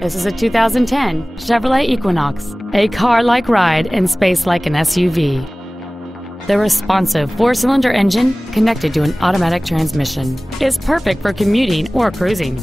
This is a 2010 Chevrolet Equinox, a car-like ride in space like an SUV. The responsive four-cylinder engine, connected to an automatic transmission, is perfect for commuting or cruising.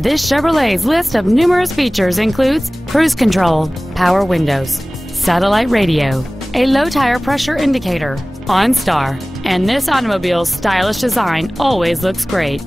This Chevrolet's list of numerous features includes cruise control, power windows, satellite radio, a low tire pressure indicator, OnStar, and this automobile's stylish design always looks great.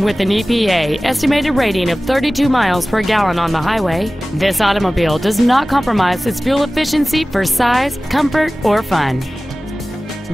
With an EPA estimated rating of 32 miles per gallon on the highway, this automobile does not compromise its fuel efficiency for size, comfort, or fun.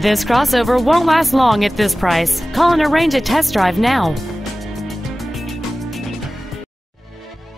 This crossover won't last long at this price. Call and arrange a test drive now.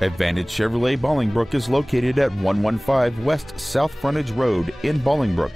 Advantage Chevrolet Bolingbrook is located at 115 West South Frontage Road in Bolingbrook.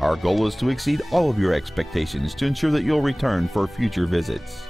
Our goal is to exceed all of your expectations to ensure that you'll return for future visits.